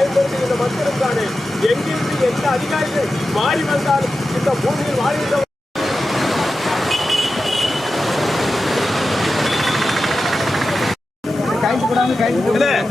பயன்படுத்துகின்ற மக்களும் தானே எங்கிருந்து எந்த அதிகாரிகள் மாறி வந்தாலும் இந்த பூமியில் வாழ்கின்ற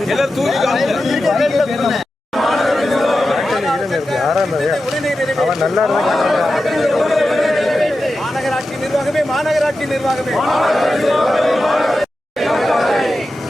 எல்லாரும் தூக்கி அவன் நல்லா மாநகராட்சி நிர்வாகமே மாநகராட்சி நிர்வாகமே.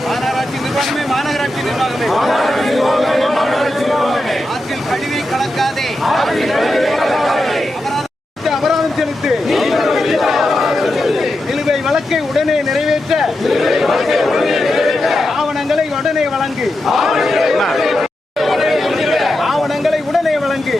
மாநகராட்சி நிர்வாகமே மாநகராட்சி நிர்வாகமே. கழிவை கலக்காதே. அபராதம் அபராதம் செலுத்து. நிலுவை வழக்கை உடனே நிறைவேற்ற. ஆவணங்களை உடனே வழங்கு. ஆவணங்களை உடனே வழங்கு.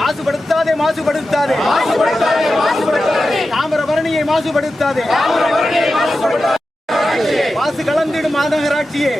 மாசுபடுத்தாதே மாசுபடுத்தாதே. தாமிரபரணியை மாசுபடுத்தாதே. மாசு கலந்திடும் மாநகராட்சியே.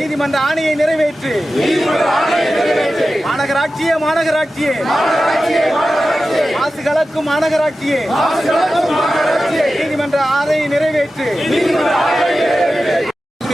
நீதிமன்ற ஆணையை நிறைவேற்று. மாநகராட்சியே மாநகராட்சியே. மாசு கலக்கும் மாநகராட்சியே. நீதிமன்ற ஆணையை நிறைவேற்று.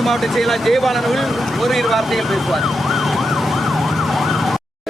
மாவட்ட செயலாளர் ஜெயபாலன் அவர்கள் ஓரிரு வார்த்தைகள் பேசுவார்.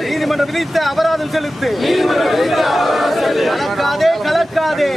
நீதிமன்றம் விதித்த அபராதம் செலுத்து. கலக்காதே கலக்காதே.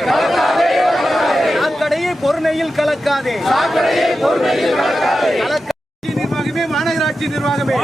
சாக்கடையே பொருணையில் கலக்காதே. கலக்காட்சி நிர்வாகமே மாநகராட்சி நிர்வாகமே.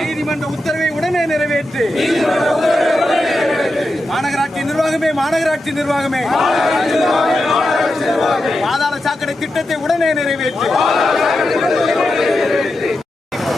நீதிமன்ற உத்தரவை உடனே நிறைவேற்று. மாநகராட்சி நிர்வாகமே மாநகராட்சி நிர்வாகமே. பாதாள சாக்கடை திட்டத்தை உடனே நிறைவேற்று.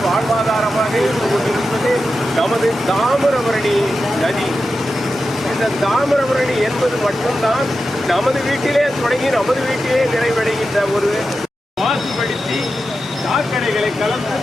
வாழ்வாதாரமாக இருந்து கொண்டிருப்பது நமது தாமிரபரணி நதி. இந்த தாமிரபரணி என்பது மட்டும்தான் நமது வீட்டிலே தொடங்கி நமது வீட்டிலே நிறைவடைகின்ற ஒரு மாசுபடுத்தி சாக்கடைகளை கலந்து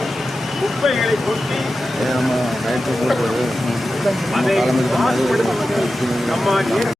குப்பைகளை கொட்டி அதை மாசுபடுத்துவது நம்ம நீர்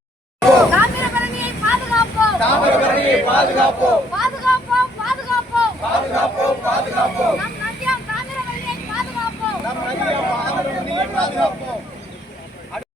தாமிரபரணியை பாதுகாப்போம். பாதுகாப்போம் பாதுகாப்போம் பாதுகாப்போம் பாதுகாப்போம் பாதுகாப்போம் நம் நதியாம் தாமிரபரணியை பாதுகாப்போம். நம் நதியை தாமிரபரணியை பாதுகாப்போம்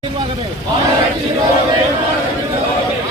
நிர்வாகமே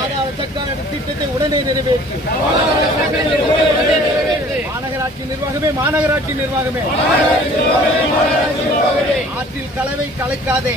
ஆதார சக்கான திட்டத்தை நிறைவேற்றி மாநகராட்சி நிர்வாகமே மாநகராட்சி நிர்வாகமே. ஆற்றில் கலவை கலக்காதே.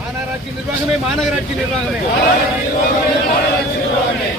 மாநகராட்சி நிர்வாகமே மாநகராட்சி நிர்வாகமே.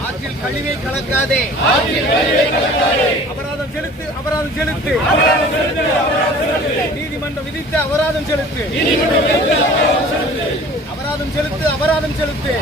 ஆற்றில் கழிவை கலக்காதே. அபராதம் செலுத்து அபராதம் செலுத்து. நீதிமன்றம் விதித்த அபராதம் செலுத்து. அபராதம் செலுத்து அபராதம் செலுத்து.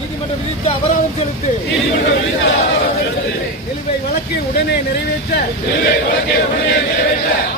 நீதிமன்றம் விதித்த அபராதம் செலுத்து. நிலுவை வழக்கை உடனே நிறைவேற்ற.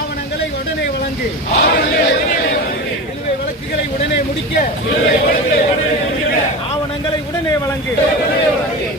ஆவணங்களை உடனே வழங்கு. நிலுவை வழக்குகளை உடனே முடிக்க. ஆவணங்களை உடனே வழங்கு.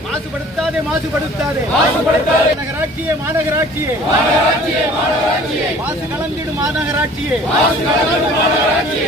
மாசுபடுத்தாதே மாசுபடுத்தாதே மாசுபடுத்தாதே. மாநகராட்சியே மாசு கலந்திடும் மாநகராட்சியே.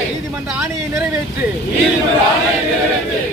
நீதிமன்ற ஆணையை நிறைவேற்று.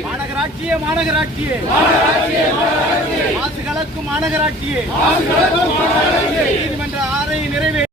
மாநகராட்சியே மாநகராட்சியே. மாசு கலக்கும் மாநகராட்சியே. நீதிமன்ற ஆணையை நிறைவேற்று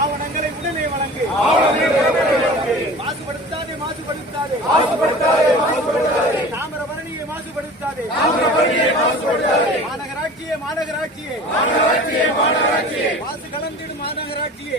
ஆவணங்களை உடனே வழங்கு மாசுபடுத்தாதே மாசுபடுத்தாதே தாமிரபரணியை மாசுபடுத்தாதே மாநகராட்சியே. மாநகராட்சியே மாசு கலந்திடும் மாநகராட்சியே.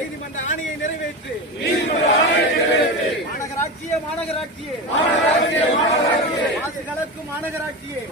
நீதிமன்ற ஆணையை நிறைவேற்று. மாநகராட்சியே மாநகராட்சியே. மாசு கலக்கும் மாநகராட்சியே.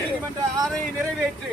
நீதிமன்ற ஆணையை நிறைவேற்று.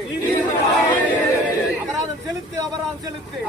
அபராதம் செலுத்து அபராதம் செலுத்து.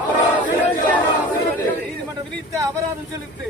நீதிமன்றம் விதித்த அபராதம் செலுத்து.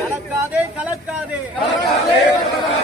கலக்காதே கலக்காதே. சாக்கடையில்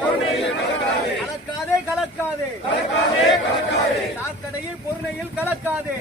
பொருணையில் கலக்காதே. கலக்காதே கலக்காதே. சாக்கடையில் பொருணையில் கலக்காதே.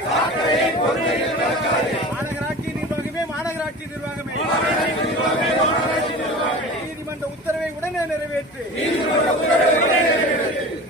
மாநகராட்சி நிர்வாகமே மாநகராட்சி நிர்வாகமே. நீதிமன்ற உத்தரவை உடனே நிறைவேற்று.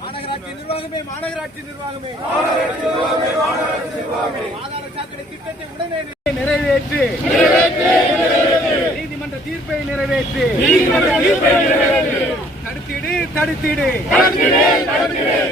மாநகராட்சி நிர்வாகமே மாநகராட்சி நிர்வாகமே. ஆதார சாக்கடை திட்டத்தை உடனே நிறைவேற்று. தடுத்திடு தடுத்திடு.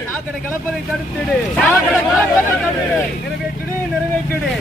சாக்கடை கலப்பதை தடுத்திடு. நிறைவேற்றிடு நிறைவேற்றிடு.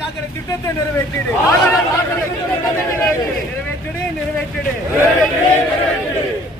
சாக்கடை திட்டத்தை நிறைவேற்றிடு. நிறைவேற்றிடு நிறைவேற்றிடு.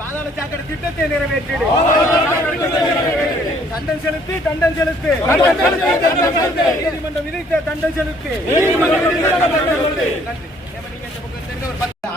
பாதாள சாக்கடை திட்டத்தை நிறைவேற்றிடு. தண்டம் செலுத்து தண்டம் செலுத்து. நீதிமன்றம் விதித்த தண்டம் செலுத்து. நன்றி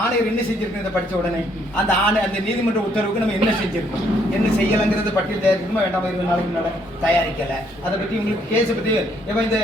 ஆணையர் என்ன செஞ்சிருக்கோம் இதை படிச்ச உடனே அந்த ஆணை அந்த நீதிமன்ற உத்தரவுக்கு நம்ம என்ன செஞ்சிருக்கோம்? என்ன செய்யலைங்கிறத பட்டியல் தயாரிக்கணுமா வேண்டாம் இருபது நாளைக்கு முன்னால் தயாரிக்கலை. அதை பத்தி உங்களுக்கு கேஸை பத்தி இப்போ இந்த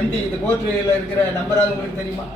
எம்டி இந்த கோர்ட்டில் இருக்கிற நம்பராது உங்களுக்கு தெரியுமா?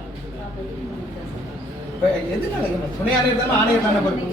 எதுனால துணை ஆணையர் தானே ஆணையர் தானே பொறுப்பு?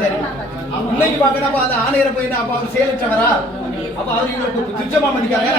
சரி. இன்னைக்கு பார்க்கணும் அப்ப அந்த ஆணையரை போய் அப்ப அவர் செயலற்றவரா? அப்ப அவர் இவங்களை துச்சமா மதிக்காங்க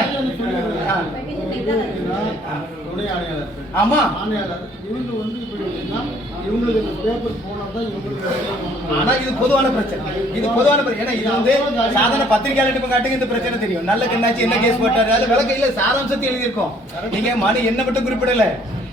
துணை ஆணையாளர். ஆமா. ஆணையாளர் இவங்க வந்து இப்படி எப்படின்னா இவங்களுக்கு இந்த பேப்பர் போனதான் இவங்களுக்கு ஆனா இது பொதுவான பிரச்சனை. இது பொதுவான பிரச்சனை. இது வந்து சாதாரண பத்திரிகையாளர் இப்ப காட்டுங்க இந்த பிரச்சனை தெரியும். நல்ல கண்ணாச்சி என்ன கேஸ் போட்டாரு? அது விளக்க இல்ல சாராம்சத்தை எழுதியிருக்கோம். நீங்க மனு என்ன மட்டும் குறிப்பிடல.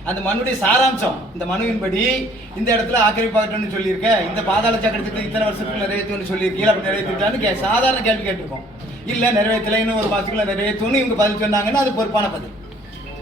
அந்த மனுடைய சாராம்சம் இந்த மனுவின்படி இந்த இடத்துல ஆக்கிரமிப்பாகட்டும்னு சொல்லியிருக்கேன் இந்த பாதாள சக்கரத்துக்கு இத்தனை வருஷத்துக்கு நிறைவேற்றும்னு சொல்லியிருக்கீங்க அப்படி நிறைவேற்றிட்டான்னு கே சாதாரண கேள்வி கேட்டிருக்கோம். இல்ல நிறைவேற்றல இன்னும் ஒரு மாசத்துக்குள்ள நிறைவேற்றும்னு இவங்க பதில் சொன்னாங்கன்னா அது பொறுப்பான பதில்.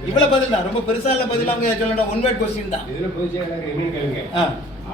இவ்வளவு பதில் தான். ரொம்ப பெருசா இல்ல பதில் அவங்க சொல்லணும் ஒன் வேர்ட் கொஸ்டின் தான். இதுல பொதுச் செயலாளர் என்னன்னு கேளுங்க. ஆ.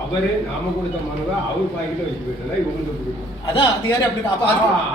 அவரு நாம கொடுத்த மனுவை அவர் பாக்கெட்ல வச்சு போயிருந்தா இவங்களுக்கு கொடுக்கணும். அதான் அதிகாரி அப்படி அப்ப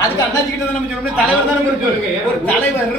அதுக்கு அண்ணாச்சி கிட்ட நம்ம சொல்லணும்? தலைவர் தானே ஒரு தலைவர்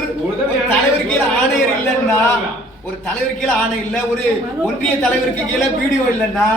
தலைவர் கீழே ஆணையர் இல்லைன்னா ஒரு தலைவர் கீழே ஆணை இல்ல ஒரு ஒன்றிய தலைவருக்கு கீழே பிடிஓ இல்லைன்னா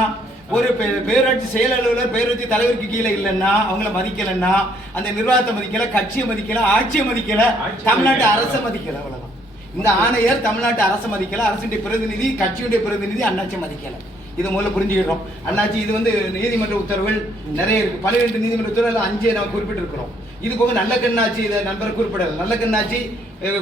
ஒரு பே- பேரூராட்சி செயல் அலுவலர் பேரூராட்சி தலைவருக்கு கீழே இல்லைன்னா அவங்கள மதிக்கலைன்னா அந்த நிர்வாகத்தை மதிக்கல கட்சியை மதிக்கல ஆட்சியை மதிக்கல தமிழ்நாட்டு அரசை மதிக்கல அவ்வளவுதான். இந்த ஆணையர் தமிழ்நாட்டு அரசை மதிக்கல அரசுடைய பிரதிநிதி கட்சியுடைய பிரதிநிதி அண்ணாச்சி மதிக்கல. இதை முதல்ல புரிஞ்சுக்கிறோம் அண்ணாச்சி இது வந்து நீதிமன்ற உத்தரவுகள் நிறைய இருக்கு. பன்னிரெண்டு நீதிமன்ற உத்தரவுகள் அஞ்சே நம்ம குறிப்பிட்டிருக்கிறோம். இது போக நல்ல கண்ணாச்சி இதை நண்பர் குறிப்பிடல. நல்ல கண்ணாச்சி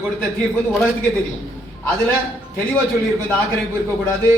கொடுத்த தீர்ப்பு வந்து உலகத்துக்கே தெரியும். அதில் தெளிவாக சொல்லியிருக்கோம் இந்த ஆக்கிரமிப்பு இருக்கக்கூடாது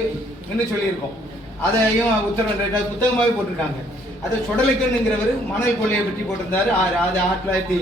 என்று சொல்லியிருக்கோம். அதையும் உத்தரவு ரெண்டாவது புத்தகமாகவே போட்டிருக்காங்க. அதை சுடலைக்கண்ணுங்கிறவர் மணல் கொள்ளையை பற்றி போட்டிருந்தாரு. ஆறு அது ஆயிரத்தி தொள்ளாயிரத்தி